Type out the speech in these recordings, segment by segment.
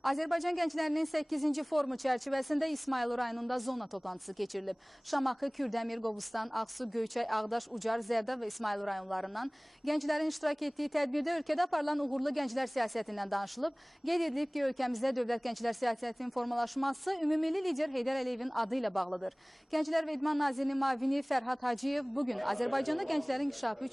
Azərbaycan gənclərinin 8-ci forumu çərçivəsində İsmayıl rayonunda zona toplantısı keçirilib. Şamaxı, Kürdəmir, Qobustan, Ağsu, Göyçay, Ağdaş, Ucar, Zərdə və İsmayıl rayonlarından gənclərin iştirak etdiyi tədbirdə ölkədə aparılan uğurlu gənclər siyasətindən danışılıb. Qeyd edilib ki, ölkəmizdə dövlət gənclər siyasətinin formalaşması ümumilli lider Heydər Əliyevin adı ilə bağlıdır. Gənclər və İdman Nazirinin mavini Fərhad Hacıyev bugün Azərbaycanda gənclərin inkişafı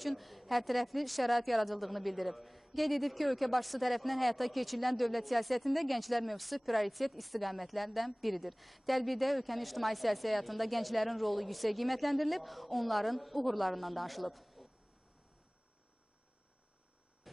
üçün hərtərəfli şərait yaradıldığını bildirib. Qeyd edib ki, ölkə başçısı tərəfindən həyata keçirilən dövlət siyasətində gənclər mövzusu prioritet istiqamətlərdən biridir. Tədbirdə ölkənin ictimai siyasi həyatında gənclərin rolu yüksək qiymətləndirilib, onların uğurlarından danışılıb.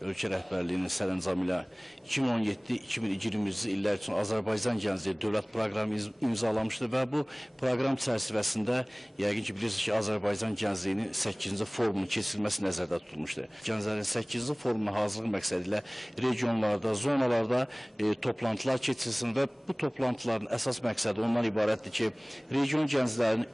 Ölkə rəhbərliyinin sərəncamı ilə 2017-2020-ci illər üçün Azərbaycan Gəncliyi dövlət proqramı iz- imzalamışdı və bu proqram çərçivəsində yəqin ki, bilirsiniz ki, Azərbaycan Gəncliyinin 8-ci forumunun keçirilməsi nəzərdə tutulmuşdu. Gənclərin 8-ci forumuna hazırlıq məqsədi ilə regionlarda, zonalarda e, toplantılar keçirilsin və bu toplantıların əsas məqsədi ondan ibarətdir ki, region gənclərinin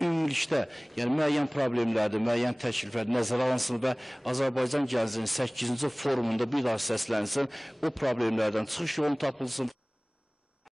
ümumilikdə, yəni müəyyən problemlərdə, müəyyən təkliflər nəzərə alınsın və Azərbaycan gəncliyinin 8-ci forumunda anlamda bir daha seslensin. O problemlerden çıkış yolunu tapılsın.